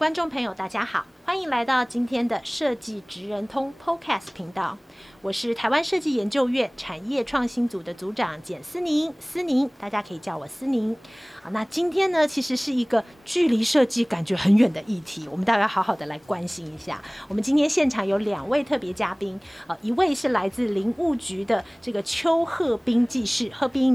观众朋友，大家好，欢迎来到今天的设计职人通 Podcast 频道。我是台湾设计研究院产业创新组的组长简思宁，思宁，大家可以叫我思宁。好，那今天呢，其实是一个距离设计感觉很远的议题，我们大家好好的来关心一下。我们今天现场有两位特别嘉宾，呃，一位是来自林务局的这个邱鹤斌技师，鹤斌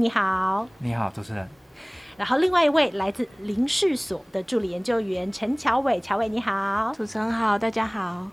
你好。你好，主持人。然后另外一位来自林氏所的助理研究员陈乔伟，乔伟你好，主持人好，大家好。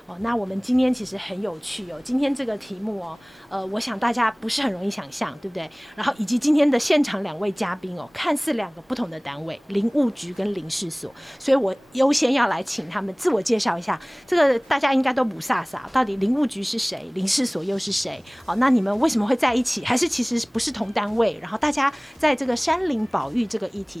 哦，那我们今天其实很有趣哦。今天这个题目哦，呃，我想大家不是很容易想象，对不对？然后以及今天的现场两位嘉宾哦，看似两个不同的单位，林务局跟林试所，所以我优先要来请他们自我介绍一下。这个大家应该都不傻傻，到底林务局是谁，林试所又是谁？哦，那你们为什么会在一起？还是其实不是同单位？然后大家在这个山林保育这个议题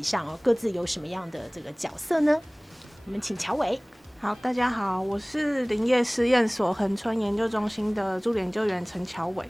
上哦，各自有什么样的这个角色呢？我们请乔伟。好，大家好，我是林业试验所恒春研究中心的助理研究员陈乔伟。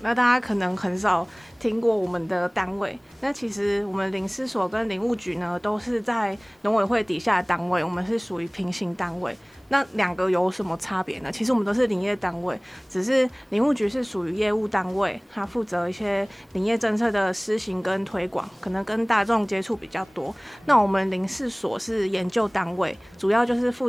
那大家可能很少听过我们的单位，那其实我们林试所跟林务局呢，都是在农委会底下的单位，我们是属于平行单位。那两个有什么差别呢？其实我们都是林业单位，只是林务局是属于业务单位，它负责一些林业政策的施行跟推广，可能跟大众接触比较多。那我们林试所是研究单位，主要就是负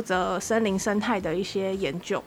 责森林生态的一些研究。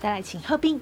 再来请贺斌。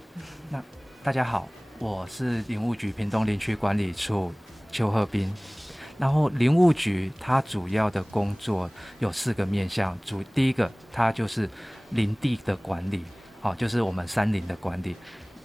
那大家好，我是林务局屏东林区管理处邱贺斌。然后林务局它主要的工作有四个面向，主第一个它就是。林地的管理，好，就是我们山林的管理。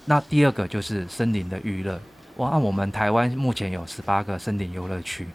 那第二个就是森林的娱乐。我按我们台湾目前有十八个森林游乐区，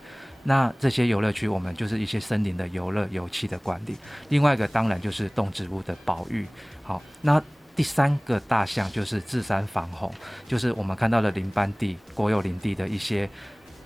那这些游乐区我们就是一些森林的游乐游憩的管理。另外一个当然就是动植物的保育。好，那第三个大项就是治山防洪，就是我们看到的林班地、国有林地的一些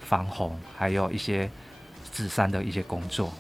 防洪，还有一些治山的一些工作。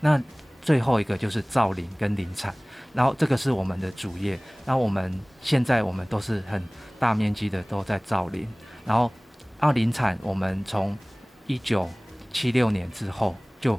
那最后一个就是造林跟林产。然后这个是我们的主业，然后我们现在我们都是很大面积的都在造林，然后二林产我们从一九七六年之后就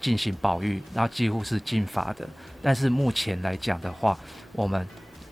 进行保育，然后几乎是禁伐的。但是目前来讲的话，我们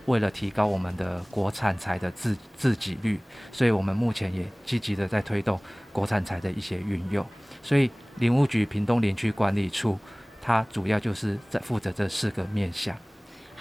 为了提高我们的国产材的自自给率，所以我们目前也积极的在推动国产材的一些运用。所以林务局屏东林区管理处。它主要就是在负责这四个面向。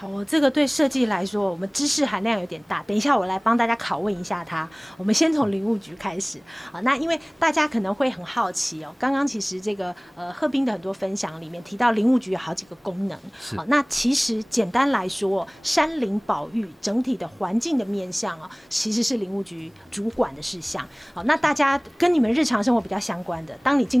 好，这个对设计来说，我们知识含量有点大。等一下，我来帮大家拷问一下它。我们先从林务局开始啊。那因为大家可能会很好奇哦，刚刚其实这个呃贺斌的很多分享里面提到林务局有好几个功能。是。那其实简单来说，山林保育整体的环境的面向啊，其实是林务局主管的事项。好，那大家跟你们日常生活比较相关的，当你进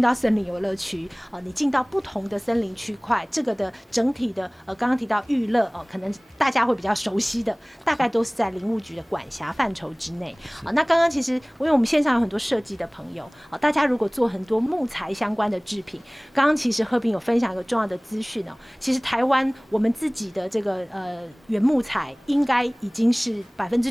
到森林游乐区啊，你进到不同的森林区块，这个的整体的呃，刚刚提到娱乐哦。可能大家会比较熟悉的，大概都是在林务局的管辖范畴之内。啊，那刚刚其实，因为我们线上有很多设计的朋友，啊，大家如果做很多木材相关的制品，刚刚其实贺平有分享一个重要的资讯哦。其实台湾我们自己的这个呃原木材，应该已经是百分之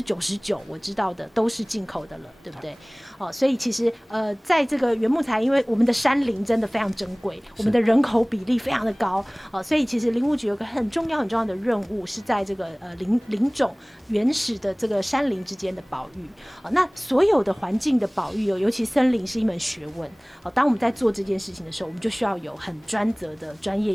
九十九，我知道的都是进口的了，对不对？哦，所以其实呃，在这个原木材，因为我们的山林真的非常珍贵，我们的人口比例非常的高，哦，所以其实林务局有个很重要很重要的任务，是在这个呃林林种原始的这个山林之间的保育。哦，那所有的环境的保育哦，尤其森林是一门学问。哦，当我们在做这件事情的时候，我们就需要有很专责的专业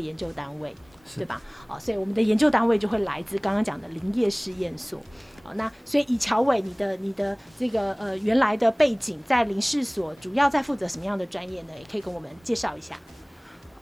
研究单位，对吧？哦，所以我们的研究单位就会来自刚刚讲的林业试验所。那所以以乔伟你的你的这个呃原来的背景在林试所，主要在负责什么样的专业呢？也可以跟我们介绍一下。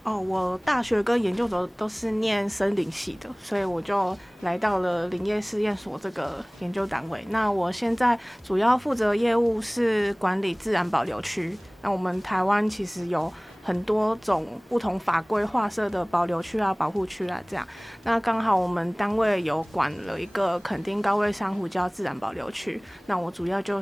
哦，我大学跟研究所都是念森林系的，所以我就来到了林业试验所这个研究单位。那我现在主要负责业务是管理自然保留区。那我们台湾其实有很多种不同法规划设的保留区啊、保护区啊这样。那刚好我们单位有管了一个垦丁高位珊瑚礁自然保留区，那我主要就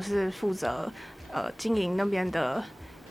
是负责呃经营那边的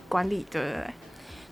管理，对对对。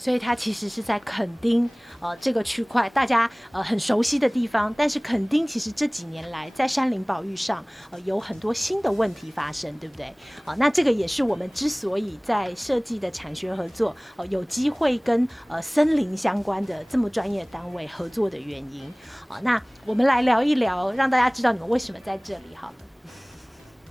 所以它其实是在垦丁呃这个区块，大家呃很熟悉的地方。但是垦丁其实这几年来在山林保育上呃有很多新的问题发生，对不对？啊、那这个也是我们之所以在设计的产学合作呃有机会跟呃森林相关的这么专业单位合作的原因。啊、那我们来聊一聊，让大家知道你们为什么在这里好了。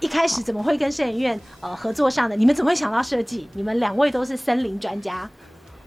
一开始怎么会跟摄影院呃合作上的？你们怎么会想到设计？你们两位都是森林专家，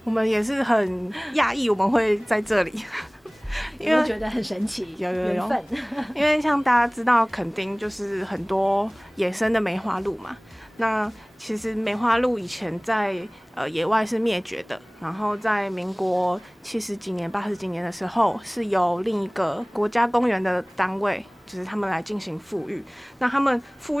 我们也是很讶异我们会在这里，因为觉得很神奇，有有缘分。因为像大家知道，垦丁就是很多野生的梅花鹿嘛。那其实梅花鹿以前在呃野外是灭绝的，然后在民国七十几年、八十几年的时候，是由另一个国家公园的单位。就是他们来进行复育，那他们复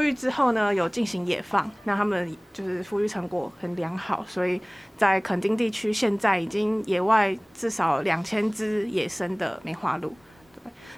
育之后呢，有进行野放，那他们就是复育成果很良好，所以在垦丁地区现在已经野外至少两千只野生的梅花鹿。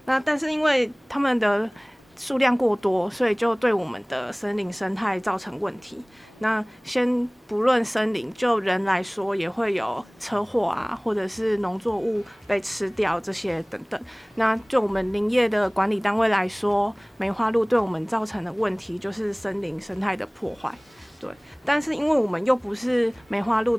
那但是因为他们的数量过多，所以就对我们的森林生态造成问题。那先不论森林，就人来说也会有车祸啊，或者是农作物被吃掉这些等等。那就我们林业的管理单位来说，梅花鹿对我们造成的问题就是森林生态的破坏。对，但是因为我们又不是梅花鹿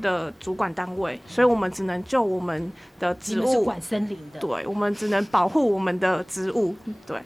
的主管单位，所以我们只能就我们的植物管森林的，对，我们只能保护我们的植物，对。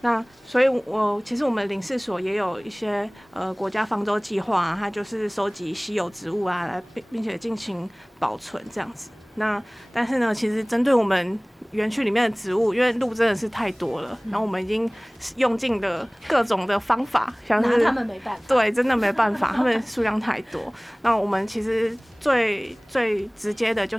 那所以我，其实我们领事所也有一些呃国家方舟计划，它就是收集稀有植物啊，来并并且进行保存这样子。那但是呢，其实针对我们园区里面的植物，因为鹿真的是太多了，然后我们已经用尽了各种的方法，想是他们没办法，对，真的没办法，他们数量太多。那我们其实最最直接的就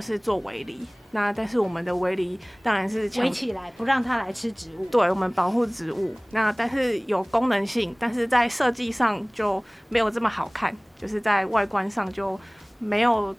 是做围篱。那但是我们的围篱当然是围起来，不让它来吃植物。对，我们保护植物。那但是有功能性，但是在设计上就没有这么好看，就是在外观上就没有。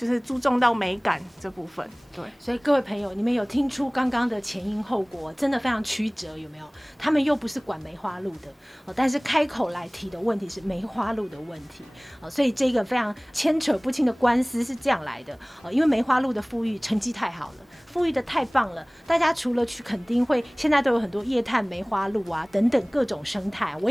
就是注重到美感这部分，对。所以各位朋友，你们有听出刚刚的前因后果，真的非常曲折，有没有？他们又不是管梅花鹿的，哦，但是开口来提的问题是梅花鹿的问题，哦，所以这个非常牵扯不清的官司是这样来的，哦，因为梅花鹿的富裕成绩太好了。富裕的太棒了！大家除了去垦丁会，现在都有很多夜探梅花鹿啊等等各种生态，我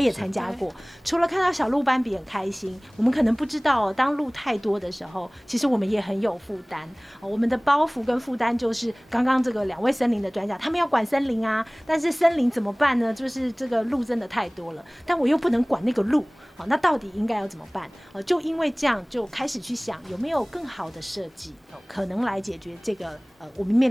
也参加过。除了看到小鹿斑比很开心，我们可能不知道哦，当鹿太多的时候，其实我们也很有负担。我们的包袱跟负担就是刚刚这个两位森林的专家，他们要管森林啊，但是森林怎么办呢？就是这个鹿真的太多了，但我又不能管那个鹿。好，那到底应该要怎么办？呃，就因为这样，就开始去想有没有更好的设计，可能来解决这个呃我们面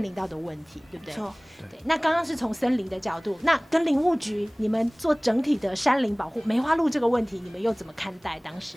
临到的问题，对不对？错，对。那刚刚是从森林的角度，那跟林务局你们做整体的山林保护，梅花鹿这个问题，你们又怎么看待？当时？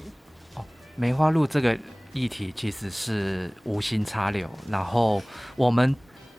哦，梅花鹿这个议题其实是无心插柳，然后我们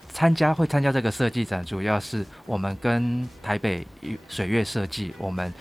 参加会参加这个设计展，主要是我们跟台北水月设计我们。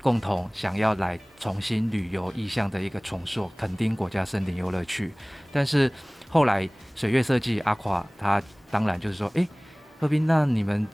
共同想要来重新旅游意向的一个重塑垦丁国家森林游乐区，但是后来水月设计阿垮他当然就是说，诶，贺斌，那你们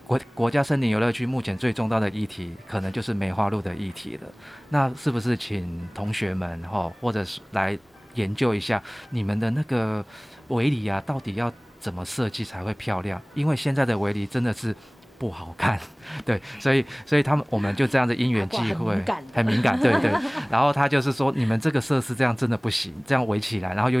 国国家森林游乐区目前最重大的议题，可能就是梅花鹿的议题了。那是不是请同学们哈，或者是来研究一下你们的那个围篱啊，到底要怎么设计才会漂亮？因为现在的围篱真的是。不好看，对，所以所以他们我们就这样的因缘际会，很敏感，对对。然后他就是说，你们这个设施这样真的不行，这样围起来，然后又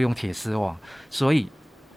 用铁丝网，所以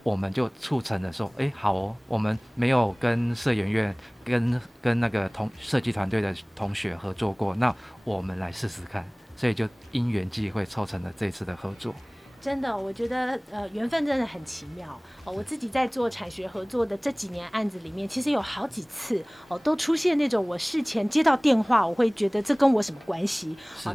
我们就促成了说，哎，好哦，我们没有跟摄影院跟跟那个同设计团队的同学合作过，那我们来试试看，所以就因缘际会凑成了这次的合作。真的，我觉得呃缘分真的很奇妙哦。我自己在做产学合作的这几年案子里面，其实有好几次哦，都出现那种我事前接到电话，我会觉得这跟我什么关系？哦，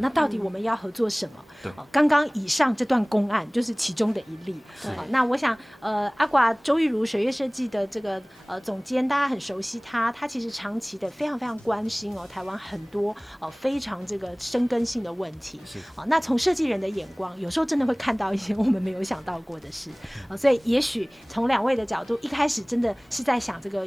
那到底我们要合作什么？对，哦，刚刚以上这段公案就是其中的一例。对，哦，那我想呃阿寡周玉如水月设计的这个呃总监，大家很熟悉他，他其实长期的非常非常关心哦台湾很多哦非常这个深根性的问题。是，哦，那从设计人的眼光，有时候真的会看到。些我们没有想到过的事啊。所以也许从两位的角度，一开始真的是在想这个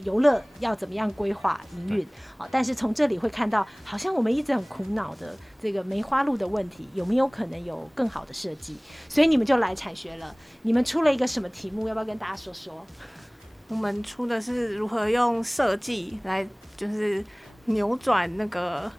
游乐要怎么样规划营运啊，但是从这里会看到，好像我们一直很苦恼的这个梅花鹿的问题，有没有可能有更好的设计？所以你们就来产学了，你们出了一个什么题目？要不要跟大家说说？我们出的是如何用设计来，就是扭转那个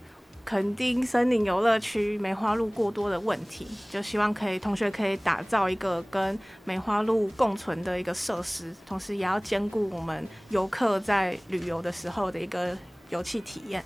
垦丁森林游乐区梅花鹿过多的问题，就希望可以同学可以打造一个跟梅花鹿共存的一个设施，同时也要兼顾我们游客在旅游的时候的一个游憩体验。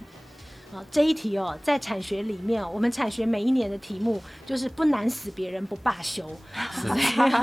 好，这一题哦，在产学里面，我们产学每一年的题目就是不难死别人不罢休，是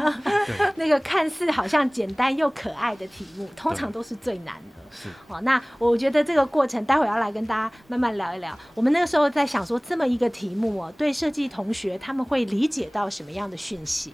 那个看似好像简单又可爱的题目，通常都是最难的。哦，那我觉得这个过程，待会儿要来跟大家慢慢聊一聊。我们那个时候在想说，这么一个题目哦，对设计同学他们会理解到什么样的讯息？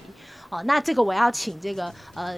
哦，那这个我要请这个呃。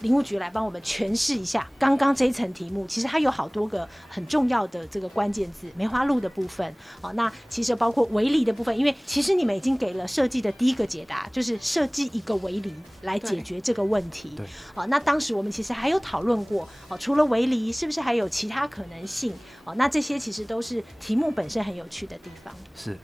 林务局来帮我们诠释一下刚刚这一层题目，其实它有好多个很重要的这个关键字，梅花鹿的部分，好，那其实包括围篱的部分，因为其实你们已经给了设计的第一个解答，就是设计一个围篱来解决这个问题。对，好，那当时我们其实还有讨论过，哦，除了围篱，是不是还有其他可能性？哦，那这些其实都是题目本身很有趣的地方。是。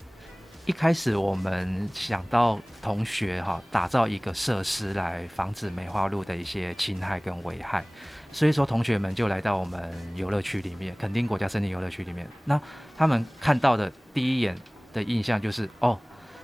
一开始我们想到同学哈打造一个设施来防止梅花鹿的一些侵害跟危害，所以说同学们就来到我们游乐区里面，垦丁国家森林游乐区里面。那他们看到的第一眼的印象就是哦，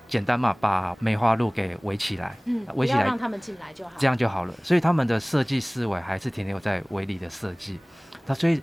简单嘛，把梅花鹿给围起来，嗯，围起来让他们进来就好，这样就好了。所以他们的设计思维还是停留在围里的设计。那所以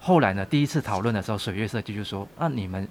后来呢，第一次讨论的时候，水月设计就说：那你们。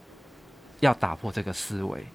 要打破这个思维，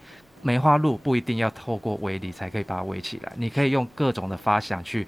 梅花鹿不一定要透过围篱才可以把它围起来，你可以用各种的发想去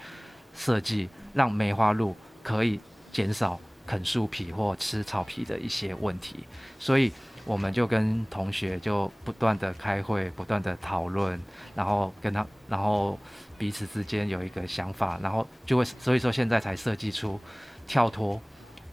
设计，让梅花鹿可以减少啃树皮或吃草皮的一些问题。所以我们就跟同学就不断的开会，不断的讨论，然后跟他，然后彼此之间有一个想法，然后就会，所以说现在才设计出跳脱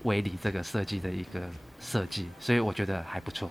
围篱这个设计的一个设计，所以我觉得还不错。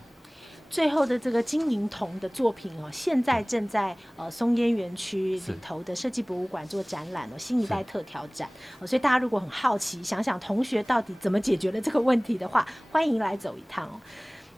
最后的这个金银铜的作品哦，现在正在呃松烟园区里头的设计博物馆做展览哦，新一代特调展哦，所以大家如果很好奇，想想同学到底怎么解决了这个问题的话，欢迎来走一趟哦。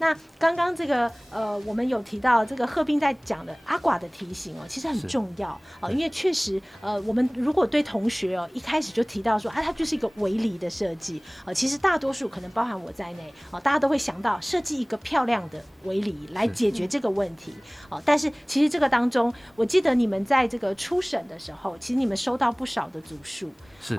那刚刚这个呃，我们有提到这个贺斌在讲的阿寡的提醒哦，其实很重要哦，因为确实呃，我们如果对同学哦一开始就提到说啊，它就是一个围篱的设计呃，其实大多数可能包含我在内哦，大家都会想到设计一个漂亮的围篱来解决这个问题哦。但是其实这个当中，我记得你们在这个初审的时候，其实你们收到不少的组数。是，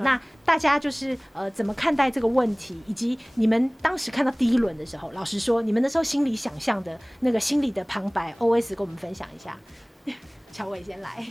那大家就是呃怎么看待这个问题，以及你们当时看到第一轮的时候，老实说，你们那时候心里想象的那个心里的旁白，OS 跟我们分享一下。乔伟先来。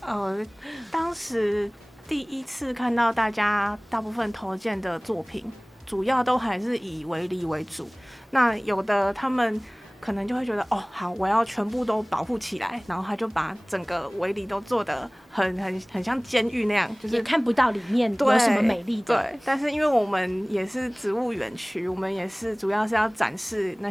呃，当时第一次看到大家大部分投件的作品，主要都还是以围篱为主。那有的他们。可能就会觉得哦，好，我要全部都保护起来，然后他就把整个围篱都做的很很很像监狱那样，就是也看不到里面有什么美丽的。对，但是因为我们也是植物园区，我们也是主要是要展示那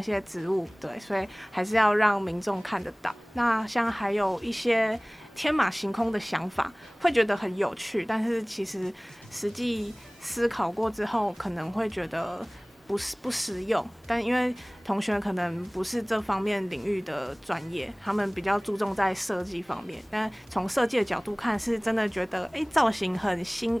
些植物，对，所以还是要让民众看得到。那像还有一些天马行空的想法，会觉得很有趣，但是其实实际思考过之后，可能会觉得。不是不实用，但因为同学可能不是这方面领域的专业，他们比较注重在设计方面。但从设计的角度看，是真的觉得哎、造型很新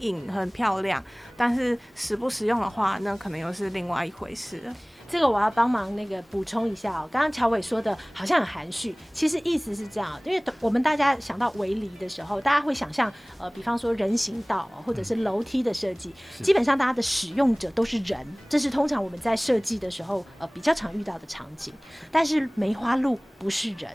颖、很漂亮，但是实不实用的话，那可能又是另外一回事了。这个我要帮忙那个补充一下哦，刚刚乔伟说的好像很含蓄，其实意思是这样，因为我们大家想到围篱的时候，大家会想象呃，比方说人行道或者是楼梯的设计，基本上大家的使用者都是人，这是通常我们在设计的时候呃比较常遇到的场景，但是梅花鹿不是人。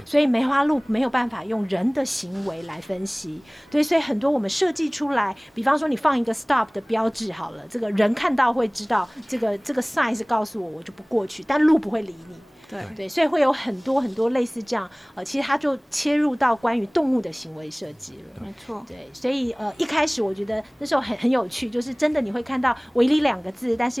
所以梅花鹿没有办法用人的行为来分析，对，所以很多我们设计出来，比方说你放一个 stop 的标志好了，这个人看到会知道这个这个 size 告诉我，我就不过去，但鹿不会理你，对。对，所以会有很多很多类似这样，呃，其实它就切入到关于动物的行为设计了，没错，对，所以呃一开始我觉得那时候很很有趣，就是真的你会看到围篱两个字，但是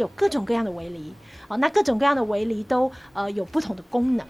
有各种各样的围篱，哦，那各种各样的围篱都呃有不同的功能。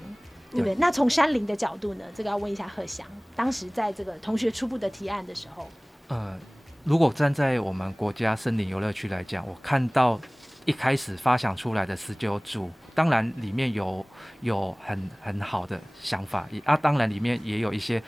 对不对？那从山林的角度呢？这个要问一下贺翔，当时在这个同学初步的提案的时候，呃，如果站在我们国家森林游乐区来讲，我看到一开始发想出来的十九组，当然里面有有很很好的想法，啊，当然里面也有一些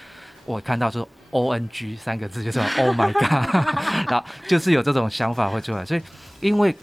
我看到说 O N G 三个字就是 Oh my God，然后就是有这种想法会出来，所以因为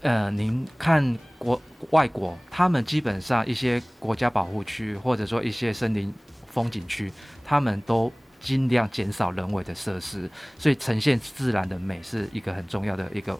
呃，您看国外国，他们基本上一些国家保护区或者说一些森林风景区，他们都尽量减少人为的设施，所以呈现自然的美是一个很重要的一个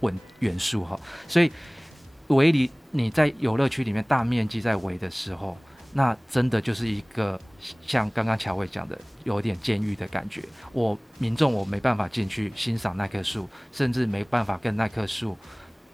稳元素哈。所以围篱你在游乐区里面大面积在围的时候，那真的就是一个像刚刚乔伟讲的，有点监狱的感觉。我民众我没办法进去欣赏那棵树，甚至没办法跟那棵树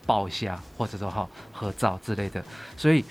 抱一下，或者说好合照之类的。所以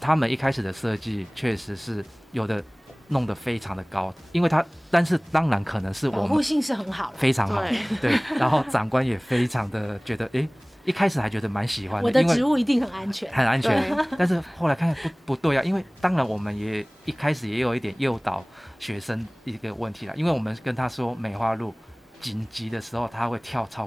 他们一开始的设计确实是有的。弄得非常的高，因为他，但是当然可能是我们保护性是很好，非常好，对，然后长官也非常的觉得，哎、欸，一开始还觉得蛮喜欢的，我的植物一定很安全，很安全。但是后来看看不不对啊，因为当然我们也一开始也有一点诱导学生一个问题啦，因为我们跟他说梅花鹿紧急的时候他会跳超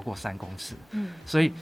过三公尺，嗯，所以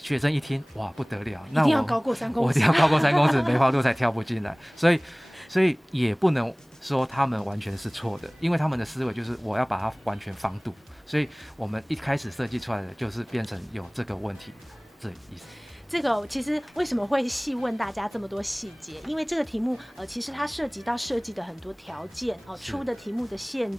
学生一听哇不得了，那我一定要高过三公尺，我一定要高过三公尺，梅花鹿才跳不进来，所以所以也不能。说他们完全是错的，因为他们的思维就是我要把它完全防堵，所以我们一开始设计出来的就是变成有这个问题，这意思。这个其实为什么会细问大家这么多细节？因为这个题目呃，其实它涉及到设计的很多条件哦，出的题目的限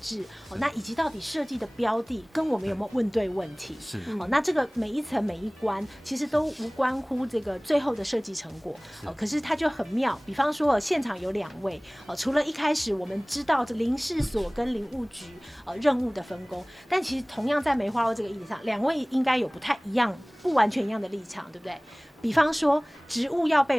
制哦，那以及到底设计的标的跟我们有没有问对问题？是哦，那这个每一层每一关其实都无关乎这个最后的设计成果哦。可是它就很妙，比方说现场有两位哦，除了一开始我们知道这林事所跟林务局呃任务的分工，但其实同样在梅花鹿这个议题上，两位应该有不太一样、不完全一样的立场，对不对？比方说，植物要被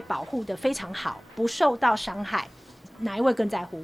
保护的非常好，不受到伤害，哪一位更在乎？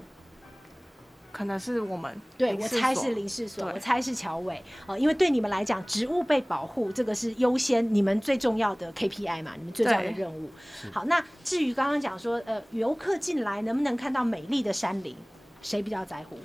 可能是我们，对，我猜是林世所，我猜是乔伟哦，因为对你们来讲，植物被保护这个是优先，你们最重要的 KPI 嘛，你们最重要的任务。好，那至于刚刚讲说，呃，游客进来能不能看到美丽的山林，谁比较在乎？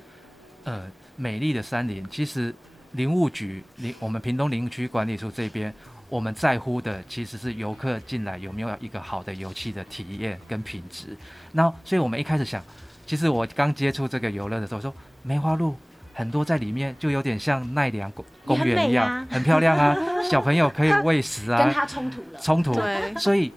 呃，美丽的山林，其实林务局林我们屏东林区管理处这边。我们在乎的其实是游客进来有没有一个好的游戏的体验跟品质。那所以我们一开始想，其实我刚接触这个游乐的时候说，梅花鹿很多在里面，就有点像奈良公公园一样，很，很漂亮啊，小朋友可以喂食啊。跟它冲突了。冲突。对。所以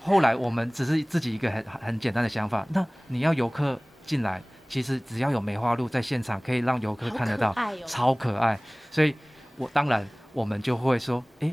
后来我们只是自己一个很很简单的想法，那你要游客进来，其实只要有梅花鹿在现场，可以让游客看得到，可哦、超可爱。所以我当然我们就会说，哎。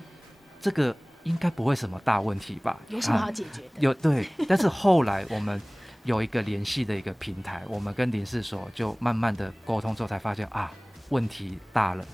这个应该不会什么大问题吧？有什么好解决的？啊、有对，但是后来我们有一个联系的一个平台，我们跟林氏所就慢慢的沟通之后，才发现啊，问题大了，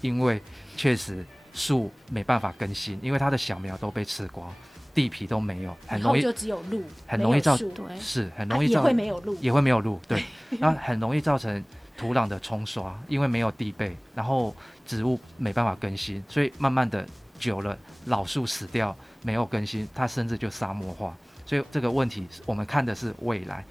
因为确实树没办法更新，因为它的小苗都被吃光，地皮都没有，很容易就只有路，很容易造对是很容易造、啊、也会没有路，也会没有路，对，然后很容易造成土壤的冲刷，因为没有地被，然后植物没办法更新，所以慢慢的。久了，老树死掉，没有更新，它甚至就沙漠化。所以这个问题，我们看的是未来，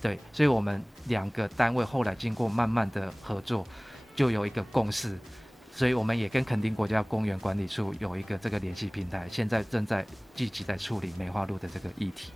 对。所以我们两个单位后来经过慢慢的合作，就有一个共识。所以我们也跟垦丁国家公园管理处有一个这个联系平台，现在正在积极在处理梅花鹿的这个议题。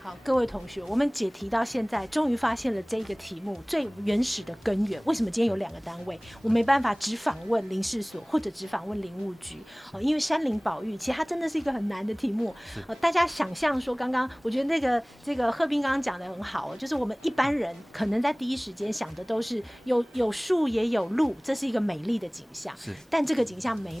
好，各位同学，我们解题到现在，终于发现了这个题目最原始的根源。为什么今天有两个单位，我没办法只访问林试所或者只访问林务局？哦，因为山林保育其实它真的是一个很难的题目。呃，大家想象说，刚刚我觉得那个这个贺斌刚刚讲的很好，就是我们一般人可能在第一时间想的都是有有树也有路，这是一个美丽的景象。是，但这个景象没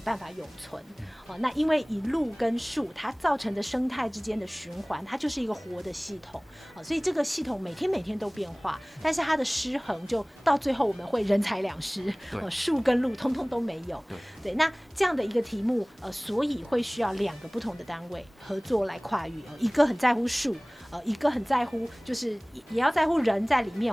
办法永存。哦，那因为以路跟树它造成的生态之间的循环，它就是一个活的。系统啊，所以这个系统每天每天都变化，但是它的失衡就到最后我们会人财两失，呃，树跟路 通通都没有。对，对，那这样的一个题目，呃，所以会需要两个不同的单位合作来跨域，呃，一个很在乎树，呃，一个很在乎就是也要在乎人在里面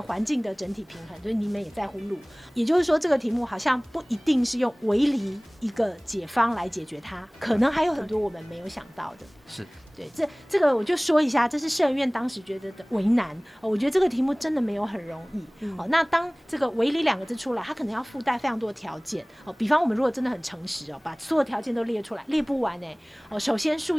环境的整体平衡，所以你们也在乎路。也就是说，这个题目好像不一定是用围篱一个解方来解决它，可能还有很多我们没有想到的。是。对，这这个我就说一下，这是社院当时觉得的为难。哦，我觉得这个题目真的没有很容易。嗯、哦，那当这个“违理”两个字出来，它可能要附带非常多的条件。哦，比方我们如果真的很诚实哦，把所有条件都列出来，列不完呢。哦，首先树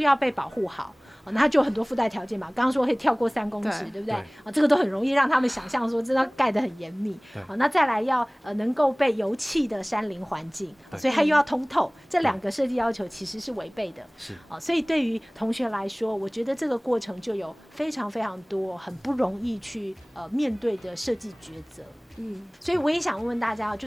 要被保护好。那它就很多附带条件嘛，刚刚说可以跳过三公尺，对，对不对？啊、哦，这个都很容易让他们想象说，这要盖得很严密。好、哦，那再来要呃能够被油气的山林环境，所以它又要通透，这两个设计要求其实是违背的。是啊、哦，所以对于同学来说，我觉得这个过程就有非常非常多很不容易去呃面对的设计抉择。嗯，所以我也想问问大家，就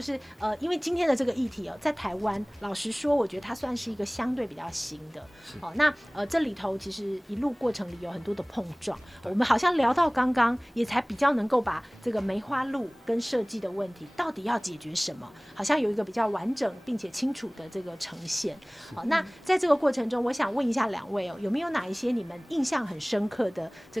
是呃，因为今天的这个议题哦，在台湾，老实说，我觉得它算是一个相对比较新的。哦，那呃，这里头其实一路过程里有很多的碰撞。我们好像聊到刚刚，也才比较能够把这个梅花鹿跟设计的问题到底要解决什么，好像有一个比较完整并且清楚的这个呈现。好，那在这个过程中，我想问一下两位哦，有没有哪一些你们印象很深刻的这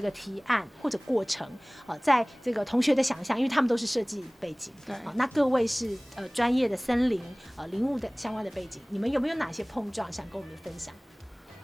个提案或者过程？哦，在这个同学的想象，因为他们都是设计。背景对，好，那各位是呃专业的森林呃林务的相关的背景，你们有没有哪些碰撞想跟我们分享？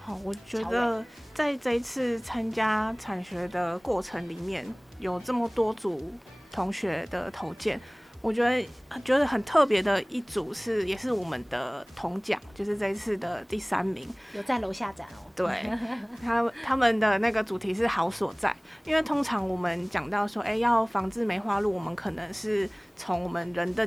好，我觉得在这一次参加产学的过程里面，有这么多组同学的投件。我觉得觉得很特别的一组是，也是我们的铜奖，就是这一次的第三名，有在楼下展哦。对，他他们的那个主题是好所在，因为通常我们讲到说，哎、欸，要防治梅花鹿，我们可能是从我们人的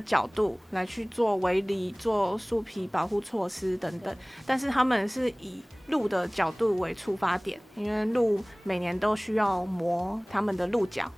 角度来去做围篱、做树皮保护措施等等，但是他们是以鹿的角度为出发点，因为鹿每年都需要磨他们的鹿角。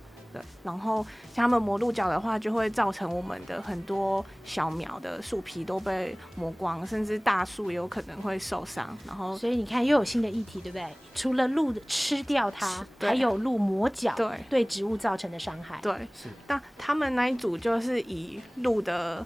然后像他们磨鹿角的话，就会造成我们的很多小苗的树皮都被磨光，甚至大树也有可能会受伤。然后，所以你看又有新的议题，对不对？除了鹿吃掉它，还有鹿磨角，对对植物造成的伤害。对，是。但他们那一组就是以鹿的。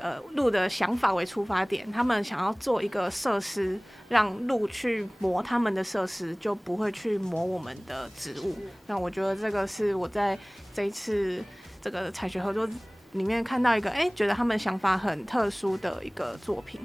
呃，鹿的想法为出发点，他们想要做一个设施，让鹿去磨他们的设施，就不会去磨我们的植物。那我觉得这个是我在这一次这个采学合作里面看到一个，哎、欸，觉得他们想法很特殊的一个作品。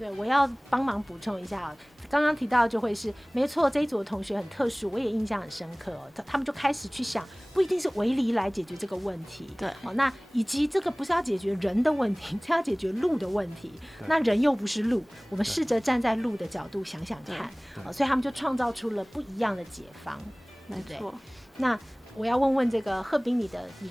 对，我要帮忙补充一下。刚刚提到就会是没错，这一组的同学很特殊，我也印象很深刻哦。他他们就开始去想，不一定是围篱来解决这个问题，对哦。那以及这个不是要解决人的问题，是要解决路的问题。那人又不是路，我们试着站在路的角度想想看，哦，所以他们就创造出了不一样的解方，对不对？没错。那我要问问这个贺斌，你的你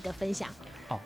的分享。哦，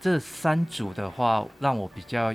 这三组的话让我比较。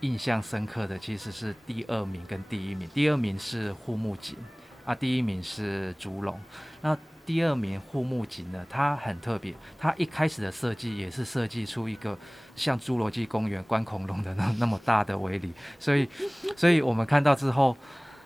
印象深刻的其实是第二名跟第一名，第二名是护木槿啊，第一名是竹龙。那第二名护木槿呢，它很特别，它一开始的设计也是设计出一个像侏罗纪公园关恐龙的那那么大的围篱，所以，所以我们看到之后，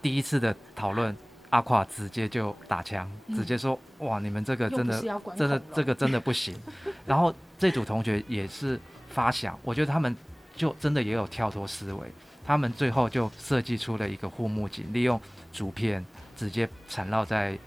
第一次的讨论，阿跨直接就打枪，直接说哇，你们这个真的真的这个真的不行。然后这组同学也是发想，我觉得他们。就真的也有跳脱思维，他们最后就设计出了一个护木槿，利用竹片直接缠绕在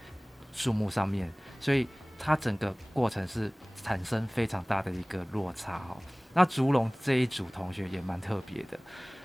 树木上面，所以它整个过程是产生非常大的一个落差哈。那竹笼这一组同学也蛮特别的，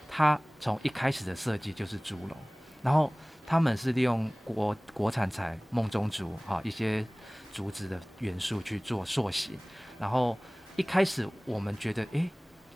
他从一开始的设计就是竹笼，然后他们是利用国国产材梦中竹哈一些竹子的元素去做塑形，然后一开始我们觉得诶。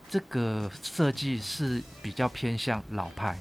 这个设计是比较偏向老派，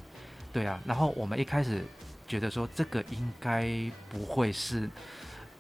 对啊。然后我们一开始觉得说这个应该不会是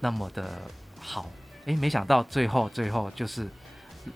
那么的好，诶，没想到最后最后就是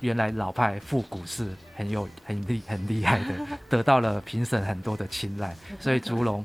原来老派复古是很有很厉很厉害的，得到了评审很多的青睐，所以竹龙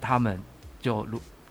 他们就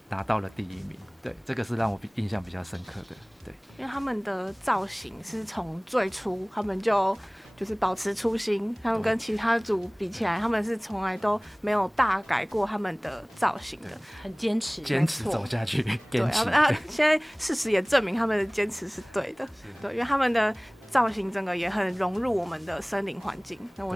拿到了第一名。对，这个是让我印象比较深刻的。对，因为他们的造型是从最初他们就。就是保持初心，他们跟其他组比起来，他们是从来都没有大改过他们的造型的，很坚持，坚持走下去。对，那现在事实也证明他们的坚持是对的，对，因为他们的造型整个也很融入我们的森林环境。那我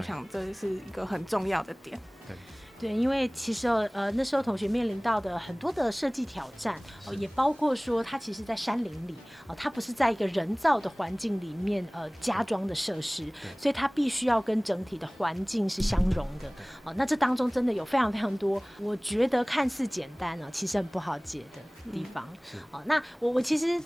想这是一个很重要的点。对。对，因为其实呃那时候同学面临到的很多的设计挑战，哦，也包括说它其实在山林里，哦，它不是在一个人造的环境里面呃加装的设施，所以它必须要跟整体的环境是相融的，哦，那这当中真的有非常非常多，我觉得看似简单啊，其实很不好解的地方。是哦，那我我其实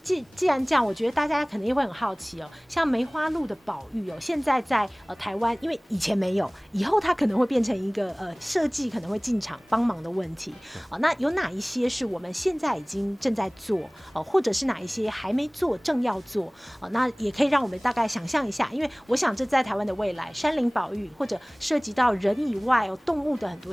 既既然这样，我觉得大家肯定会很好奇哦，像梅花鹿的保育哦，现在在呃台湾，因为以前没有，以后它可能会变成一个呃设计。可能会进场帮忙的问题哦，那有哪一些是我们现在已经正在做哦，或者是哪一些还没做正要做哦？那也可以让我们大概想象一下，因为我想这在台湾的未来，山林保育或者涉及到人以外哦动物的很多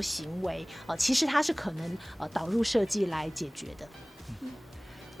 行为哦，其实它是可能呃导入设计来解决的。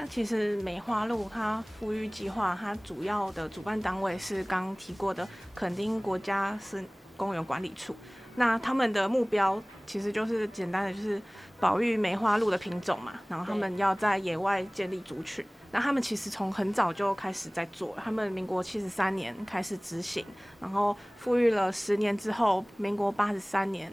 那其实梅花鹿它复育计划，它主要的主办单位是刚刚提过的垦丁国家森公园管理处。那他们的目标其实就是简单的，就是保育梅花鹿的品种嘛。然后他们要在野外建立族群。那他们其实从很早就开始在做，他们民国七十三年开始执行，然后复育了十年之后，民国八十三年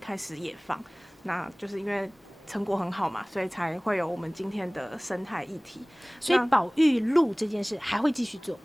开始野放。那就是因为成果很好嘛，所以才会有我们今天的生态议题。所以保育鹿这件事还会继续做。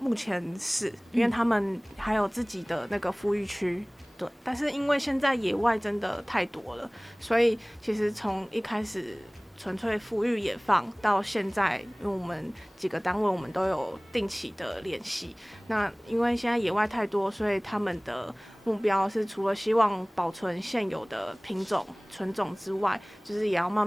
目前是因为他们还有自己的那个富裕区。对，但是因为现在野外真的太多了，所以其实从一开始纯粹富裕野放到现在，因为我们几个单位我们都有定期的联系。那因为现在野外太多，所以他们的目标是除了希望保存现有的品种纯种之外，就是也要慢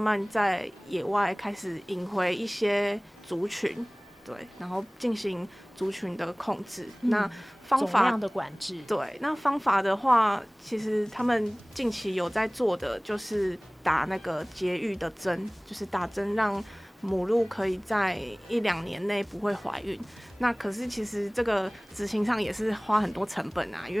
慢在野外开始引回一些族群，对，然后进行族群的控制。嗯、那方法的管制，对，那方法的话，其实他们近期有在做的，就是打那个节育的针，就是打针让母鹿可以在一两年内不会怀孕。那可是其实这个执行上也是花很多成本啊，因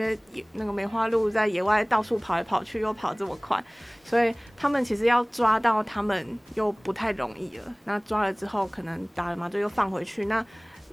为那个梅花鹿在野外到处跑来跑去，又跑这么快，所以他们其实要抓到他们又不太容易了。那抓了之后，可能打了麻醉又放回去，那。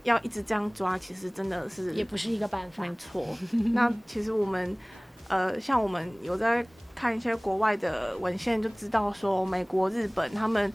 要一直这样抓，其实真的是也不是一个办法。没错，那其实我们，呃，像我们有在看一些国外的文献，就知道说，美国、日本他们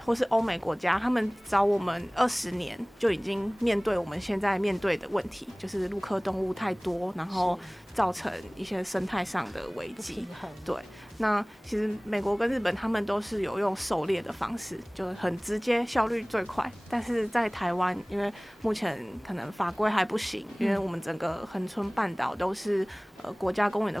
或是欧美国家，他们找我们二十年就已经面对我们现在面对的问题，就是陆科动物太多，然后造成一些生态上的危机。对。那其实美国跟日本他们都是有用狩猎的方式，就很直接，效率最快。但是在台湾，因为目前可能法规还不行，因为我们整个恒春半岛都是呃国家公园的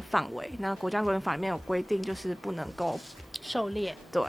范围。那国家公园法里面有规定，就是不能够狩猎。对，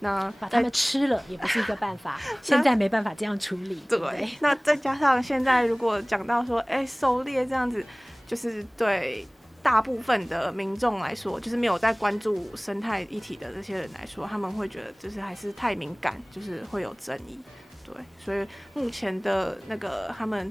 那把它们吃了也不是一个办法。现在没办法这样处理。对，对，那再加上现在如果讲到说，哎、欸，狩猎这样子，就是对。大部分的民众来说，就是没有在关注生态议题的这些人来说，他们会觉得就是还是太敏感，就是会有争议。对，所以目前的那个他们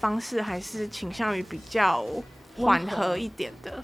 方式还是倾向于比较缓和一点的。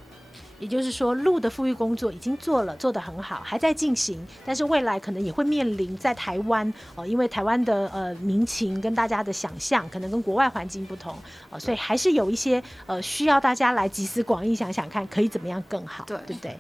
也就是说，鹿的复育工作已经做了，做得很好，还在进行。但是未来可能也会面临在台湾哦，因为台湾的呃民情跟大家的想象可能跟国外环境不同哦，所以还是有一些呃需要大家来集思广益，想想看可以怎么样更好，对对不对？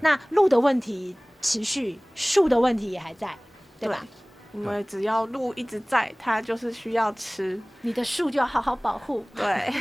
那鹿的问题持续，树的问题也还在，对吧？对，因为只要鹿一直在，它就是需要吃，你的树就要好好保护，对，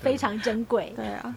非常珍贵，对啊。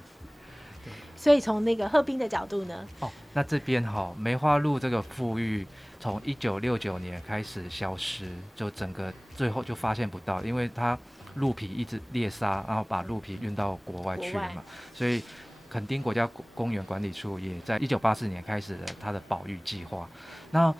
所以从那个贺斌的角度呢？哦，那这边哈梅花鹿这个富裕，从一九六九年开始消失，就整个最后就发现不到，因为它鹿皮一直猎杀，然后把鹿皮运到国外去了嘛。所以垦丁国家公园管理处也在一九八四年开始了它的保育计划。那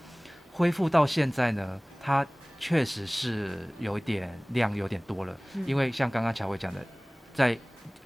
恢复到现在呢，它确实是有点量有点多了，嗯、因为像刚刚乔伟讲的，在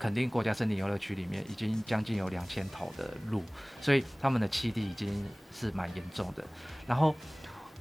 垦丁国家森林游乐区里面已经将近有两千头的鹿，所以他们的栖地已经是蛮严重的。然后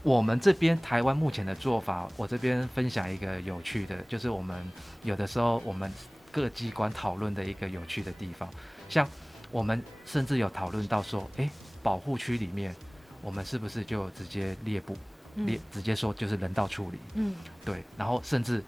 我们这边台湾目前的做法，我这边分享一个有趣的，就是我们有的时候我们各机关讨论的一个有趣的地方，像我们甚至有讨论到说，诶，保护区里面我们是不是就直接猎捕，猎直接说就是人道处理，嗯，对，然后甚至。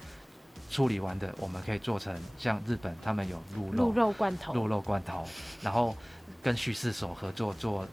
处理完的，我们可以做成像日本他们有鹿肉鹿肉罐头，鹿肉罐头，然后跟叙事所合作做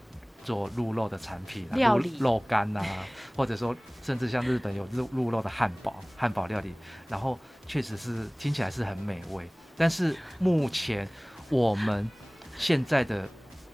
做鹿肉的产品，料理肉干啊，或者说甚至像日本有鹿鹿肉的汉堡，汉堡料理，然后确实是听起来是很美味。但是目前我们现在的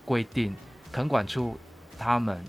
规定，垦管处他们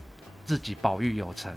自己保育有成。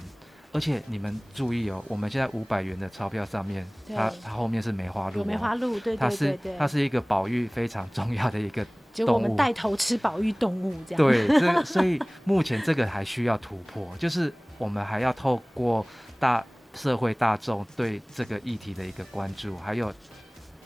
而且你们注意哦，我们现在五百元的钞票上面，它它后面是梅花鹿，哦，梅花鹿，对对对，对，它是它是一个保育非常重要的一个动物，就我们带头吃保育动物这样。对，这 所以目前这个还需要突破，就是我们还要透过大社会大众对这个议题的一个关注，还有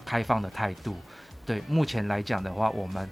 开放的态度。对，目前来讲的话，我们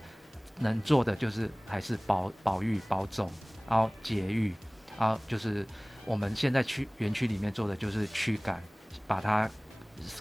能做的就是还是保保育保种，然后节育，然后就是。我们现在区园区里面做的就是驱赶，把它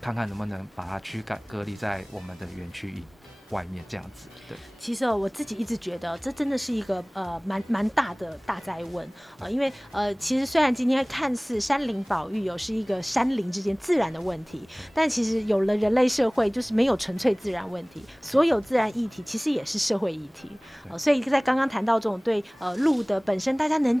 看看能不能把它驱赶隔离在我们的园区里。外面这样子。对，其实我自己一直觉得这真的是一个呃蛮蛮大的大灾问呃，因为呃其实虽然今天看似山林保育有是一个山林之间自然的问题，但其实有了人类社会就是没有纯粹自然问题，所有自然议题其实也是社会议题。呃，所以在刚刚谈到这种对呃路的本身大家能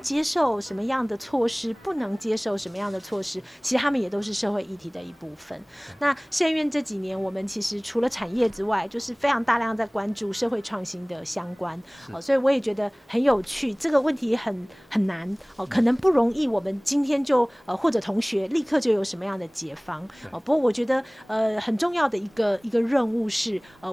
接受什么样的措施，不能接受什么样的措施，其实他们也都是社会议题的一部分。那县院这几年我们其实除了产业之外，就是非常大量在关注。社会创新的相关哦，所以我也觉得很有趣。这个问题很很难哦，可能不容易。我们今天就呃，或者同学立刻就有什么样的解方哦。不过我觉得呃，很重要的一个一个任务是呃，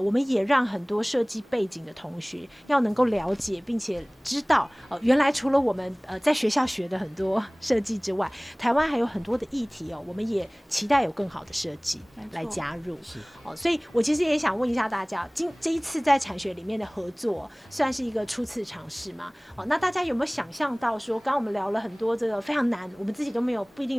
我们也让很多设计背景的同学要能够了解，并且知道哦，原来除了我们呃在学校学的很多设计之外，台湾还有很多的议题哦，我们也期待有更好的设计来加入。是哦，所以我其实也想问一下大家，今这一次在产学里面的合作算是一个初次尝试吗？哦，那大家有没有想象到说，刚刚我们聊了很多这个非常难，我们自己都没有不一定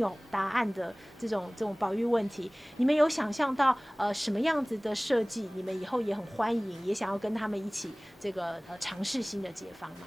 有答案的这种这种保育问题，你们有想象到呃什么样子的设计，你们以后也很欢迎，也想要跟他们一起这个呃尝试新的解方吗？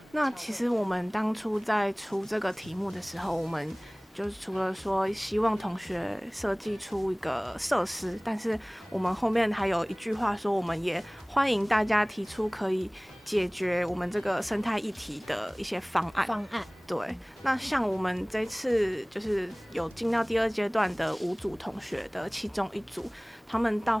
那其实我们当初在出这个题目的时候，我们。就是除了说希望同学设计出一个设施，但是我们后面还有一句话说，我们也欢迎大家提出可以解决我们这个生态议题的一些方案。方案对。那像我们这次就是有进到第二阶段的五组同学的其中一组，他们到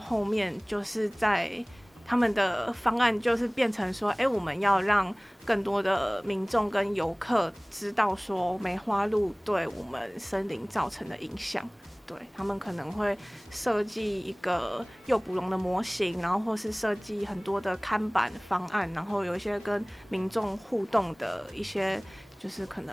后面就是在他们的方案就是变成说，哎、欸，我们要让。更多的民众跟游客知道说梅花鹿对我们森林造成的影响，对他们可能会设计一个诱捕龙的模型，然后或是设计很多的看板方案，然后有一些跟民众互动的一些，就是可能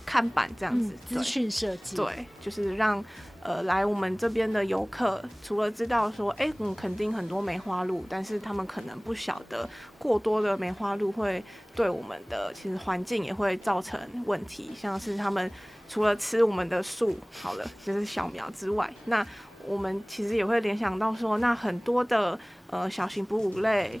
看板这样子资讯设计，对，就是让。呃，来我们这边的游客，除了知道说，哎、欸，嗯，肯定很多梅花鹿，但是他们可能不晓得，过多的梅花鹿会对我们的其实环境也会造成问题，像是他们除了吃我们的树，好了，就是小苗之外，那我们其实也会联想到说，那很多的呃小型哺乳类、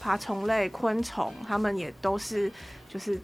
爬虫类、昆虫，它们也都是就是。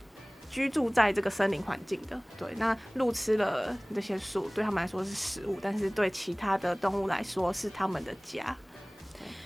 居住在这个森林环境的，对，那鹿吃了这些树，对他们来说是食物，但是对其他的动物来说是他们的家。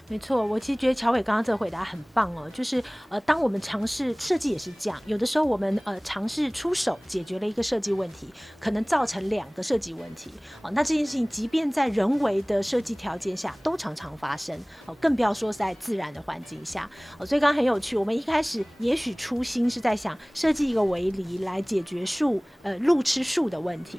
没错，我其实觉得乔伟刚刚这个回答很棒哦，就是呃，当我们尝试设计也是这样，有的时候我们呃尝试出手解决了一个设计问题，可能造成两个设计问题哦。那这件事情即便在人为的设计条件下都常常发生哦，更不要说在自然的环境下哦。所以刚刚很有趣，我们一开始也许初心是在想设计一个围篱来解决树呃鹿吃树的问题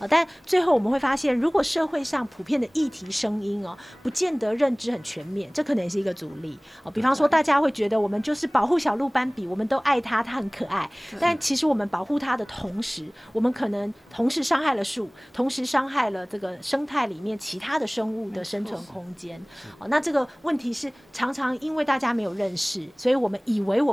哦，但最后我们会发现，如果社会上普遍的议题声音哦，不见得认知很全面。这可能也是一个阻力哦。比方说，大家会觉得我们就是保护小鹿斑比，我们都爱它，它很可爱。但其实我们保护它的同时，我们可能同时伤害了树，同时伤害了这个生态里面其他的生物的生存空间。哦，那这个问题是常常因为大家没有认识，所以我们以为我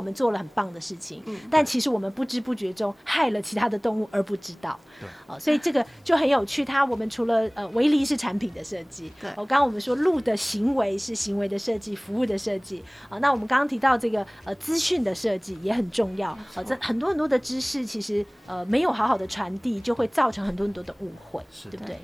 们做了很棒的事情，但其实我们不知不觉中害了其他的动物而不知道。哦，所以这个就很有趣。它我们除了呃围篱是产品的设计，对，我刚刚我们说鹿的行为是行为的。设计服务的设计。啊，那我们刚刚提到这个呃资讯的设计也很重要。啊，这很多很多的知识其实呃没有好好的传递，就会造成很多很多的误会，对不对？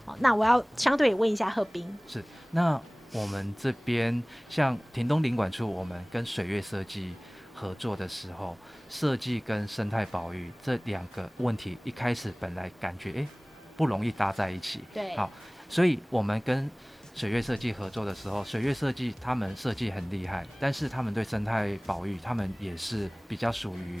好，那我要相对也问一下贺斌，是。那我们这边像屏东领馆处，我们跟水月设计合作的时候，设计跟生态保育这两个问题，一开始本来感觉诶不容易搭在一起。对，好，所以我们跟水月设计合作的时候，水月设计他们设计很厉害，但是他们对生态保育，他们也是比较属于，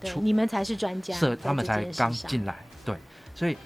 对，你们才是专家，设他们才刚进来，对，所以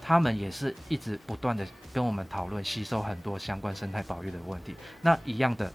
他们也是一直不断的跟我们讨论，吸收很多相关生态保育的问题。那一样的，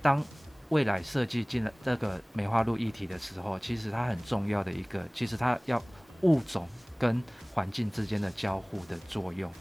当未来设计进了这个梅花鹿议题的时候，其实它很重要的一个，其实它要物种跟环境之间的交互的作用。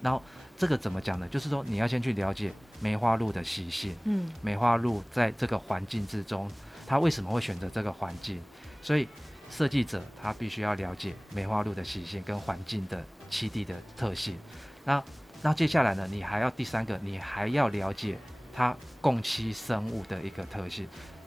然后这个怎么讲呢？就是说你要先去了解梅花鹿的习性，嗯，梅花鹿在这个环境之中，它为什么会选择这个环境？所以设计者他必须要了解梅花鹿的习性跟环境的栖地的特性。那那接下来呢？你还要第三个，你还要了解。它共栖生物的一个特性，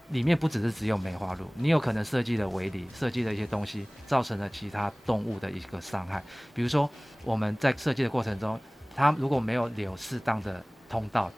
里面不只是只有梅花鹿，你有可能设计的围篱，设计的一些东西，造成了其他动物的一个伤害。比如说，我们在设计的过程中，它如果没有留适当的通道，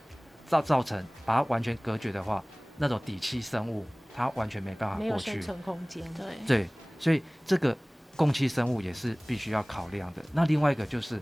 造造成把它完全隔绝的话，那种底栖生物它完全没办法过去，没有生存空间。对对，所以这个共栖生物也是必须要考量的。那另外一个就是，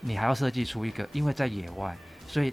你还要设计出一个，因为在野外，所以。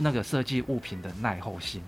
那个设计物品的耐候性，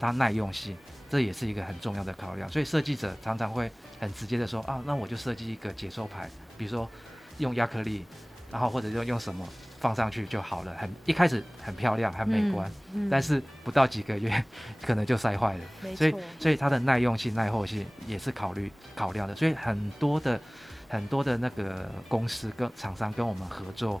它耐用性，这也是一个很重要的考量。所以设计者常常会很直接的说啊，那我就设计一个解说牌，比如说用亚克力，然后或者用用什么放上去就好了。很一开始很漂亮，很美观，嗯嗯、但是不到几个月 可能就晒坏了。所以所以它的耐用性、耐候性也是考虑考量的。所以很多的很多的那个公司跟厂商跟我们合作。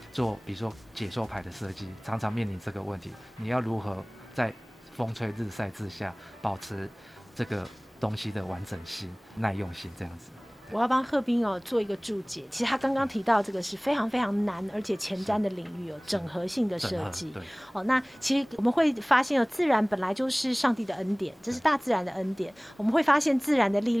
做比如说解说牌的设计，常常面临这个问题：你要如何在风吹日晒之下保持这个东西的完整性、耐用性这样子？我要帮贺斌哦做一个注解。其实他刚刚提到这个是非常非常难而且前瞻的领域哦，整合性的设计。哦，那其实我们会发现哦，自然本来就是上帝的恩典，这是大自然的恩典。我们会发现自然的力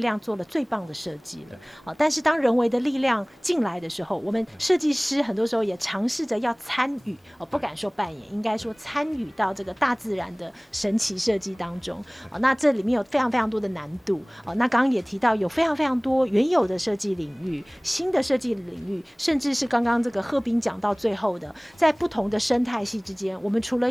量做了最棒的设计了。哦，但是当人为的力量进来的时候，我们设计师很多时候也尝试着要参与哦，不敢说扮演，应该说参与到这个大自然的神奇设计当中。哦，那这里面有非常非常多的难度。哦，那刚刚也提到有非常非常多原有的设计领域，新的设计领域，甚至是刚刚这个贺斌讲到最后的，在不同的生态系之间，我们除了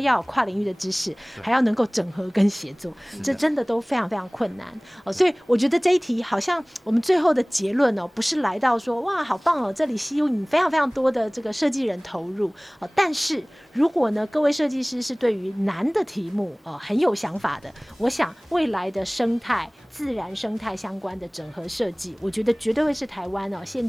要有跨领域的知识，还要能够整合跟协作，这真的都非常非常困难哦。所以我觉得这一题好像我们最后的结论哦，不是来到说哇好棒哦，这里吸引非常非常多的这个设计人投入哦。但是如果呢，各位设计师是对于难的题目哦很有想法的，我想未来的生态。自然生态相关的整合设计，我觉得绝对会是台湾哦现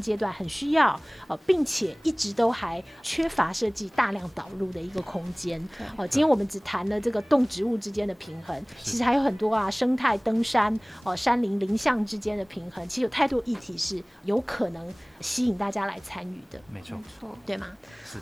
阶段很需要哦，并且一直都还缺乏设计大量导入的一个空间哦。今天我们只谈了这个动植物之间的平衡，其实还有很多啊，生态登山哦，山林林相之间的平衡，其实有太多议题是有可能吸引大家来参与的。没错，没错，对吗？是。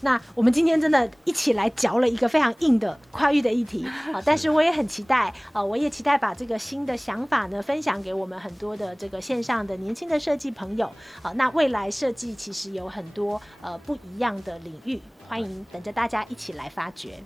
那我们今天真的一起来嚼了一个非常硬的跨域的议题啊！但是我也很期待啊，我也期待把这个新的想法呢分享给我们很多的这个线上的年轻的设计朋友啊。那未来设计其实有很多呃不一样的领域，欢迎等着大家一起来发掘。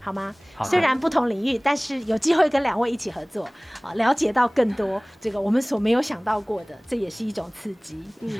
好吗？好，虽然不同领域，但是有机会跟两位一起合作啊，了解到更多 这个我们所没有想到过的，这也是一种刺激。嗯，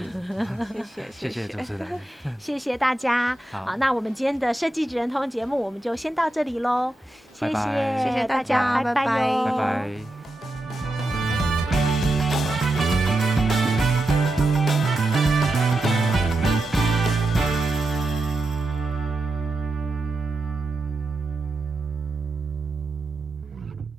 谢谢，谢谢主持人，谢谢大家。好，那我们今天的设计职人通节目，我们就先到这里喽。谢谢，谢谢大家，拜拜，拜拜。